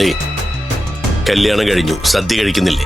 അതെ. കല്യാണം കഴിഞ്ഞു. സദ്യ കഴിക്കുന്നില്ലേ?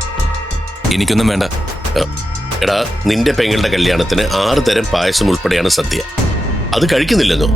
എനിക്കൊന്നും വേണ്ട. എടാ നിന്റെ പെങ്ങളുടെ കല്യാണത്തിന് ആറ് തരം പായസം ഉൾപ്പെടെയാണ് സദ്യ. അത് കഴിക്കുന്നില്ലെന്നോ?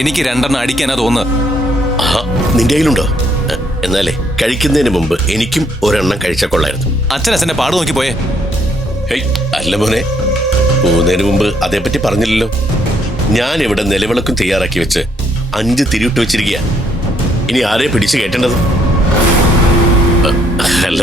എനിക്ക് രണ്ടെണ്ണം അടിക്കാനാ തോന്നുന്നത്. ആഹാ നിന്റെ കയ്യിലുണ്ടോ? എന്നാലേ കഴിക്കുന്നതിന് മുമ്പ് എനിക്കും ഒരെണ്ണം കഴിച്ച കൊള്ളായിരുന്നു. അച്ഛൻ അച്ഛനെ പാട് നോക്കി പോയേ. ഹേയ് അല്ല മോനെ. പോകുന്നതിന് മുമ്പ് അതേപ്പറ്റി പറഞ്ഞില്ലല്ലോ. ഞാൻ ഇവിടെ നിലവിളക്കും തയ്യാറാക്കി വെച്ച് അഞ്ച് തിരിവിട്ട് വെച്ചിരിക്കുക ഇനി ആരെ പിടിച്ചു കേട്ടേണ്ടത് അല്ല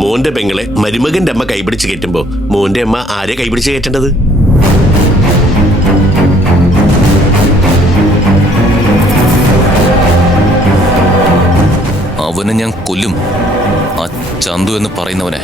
മോന്റെ പെങ്ങളെ മരുമകന്റെ അമ്മ കൈപിടിച്ച് കയറ്റുമ്പോ മോന്റെ അമ്മ ആരെ കൈപിടിച്ച് കയറ്റേണ്ടത്? അവനെ ഞാൻ കൊല്ലും. ആ ചന്തു എന്ന് പറയുന്നവനെ.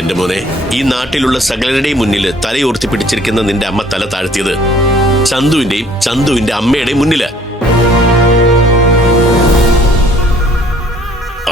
എന്റെ മോനെ ഈ നാട്ടിലുള്ള സകലരുടെയും മുന്നിൽ തലയോർത്തി പിടിച്ചിരിക്കുന്ന നിന്റെ അമ്മ തല താഴ്ത്തിയത് ചന്തുവിന്റെയും ചന്തുവിന്റെ അമ്മയുടെയും മുന്നിൽ.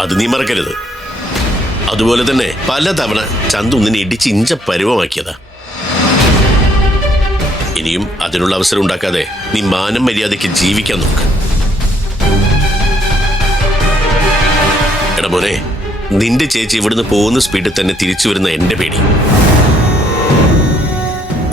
അത് നീ മറക്കരുത്. അതുപോലെ തന്നെ പലതവണ ചന്തു നിന്നെ ഇടിച്ച് ഇഞ്ച പരുവമാക്കിയതാ. ഇനിയും അതിനുള്ള അവസരം ഉണ്ടാക്കാതെ നീ മാനം മര്യാദയ്ക്ക് ജീവിക്കാൻ നോക്ക്. എടാ നിന്റെ ചേച്ചി ഇവിടുന്ന് പോകുന്ന സ്പീഡിൽ തന്നെ തിരിച്ചു വരുന്ന എന്റെ പേടി.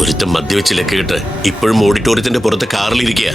ഒരുത്തം മദ്യവെച്ച് ലക്കിട്ട് ഇപ്പോഴും ഓഡിറ്റോറിയത്തിന്റെ പുറത്ത് കാറിലിരിക്കുക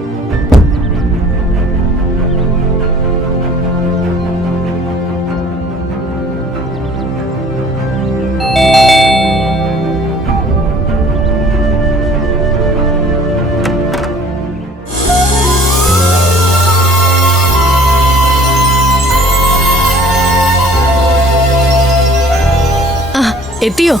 എത്തിയോ?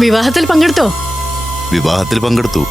വിവാഹത്തിൽ പങ്കെടുത്തോ? വിവാഹത്തിൽ പങ്കെടുത്തു.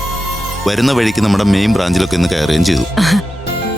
വരുന്ന വഴിക്ക് നമ്മുടെ മെയിൻ ബ്രാഞ്ചിലൊക്കെ ഒന്ന് കയറുകയും ചെയ്തു.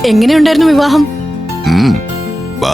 എങ്ങനെയുണ്ടായിരുന്നു വിവാഹം? വാ.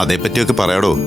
അതേപ്പറ്റിയൊക്കെ പറയാടോ.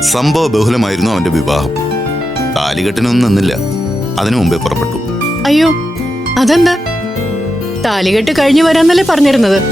സംഭവ ബഹുലമായിരുന്നു അവന്റെ വിവാഹം. താലികെട്ടിനൊന്നും നിന്നില്ല. അതിനു മുമ്പേ പുറപ്പെട്ടു. അയ്യോ അതെന്താ? താലികെട്ട് കഴിഞ്ഞു വരാന്നല്ലേ പറഞ്ഞിരുന്നത്?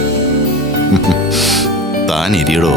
താൻ ഇരിയടോ.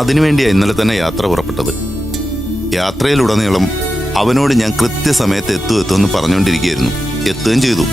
അതിനുവേണ്ടിയാ ഇന്നലെ തന്നെ യാത്ര പുറപ്പെട്ടത്. യാത്രയിലുടനീളം അവനോട് ഞാൻ കൃത്യസമയത്ത് എത്തും എത്തുമെന്ന് പറഞ്ഞുകൊണ്ടിരിക്കുകയായിരുന്നു. എത്തുകയും ചെയ്തു.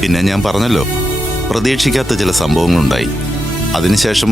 പിന്നെ ഞാൻ പറഞ്ഞല്ലോ പ്രതീക്ഷിക്കാത്ത ചില സംഭവങ്ങളുണ്ടായി. അതിനുശേഷം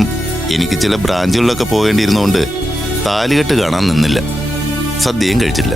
എനിക്ക് ചില ബ്രാഞ്ചുകളിലൊക്കെ പോകേണ്ടിയിരുന്നുകൊണ്ട് താലികെട്ട് കാണാൻ നിന്നില്ല. സദ്യയും കഴിച്ചില്ല.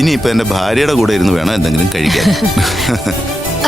ഇനിയിപ്പോ എന്റെ ഭാര്യയുടെ കൂടെ ഇരുന്ന് വേണം എന്തെങ്കിലും കഴിക്കാൻ.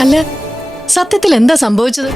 അല്ല സത്യത്തിൽ എന്താ സംഭവിച്ചത്?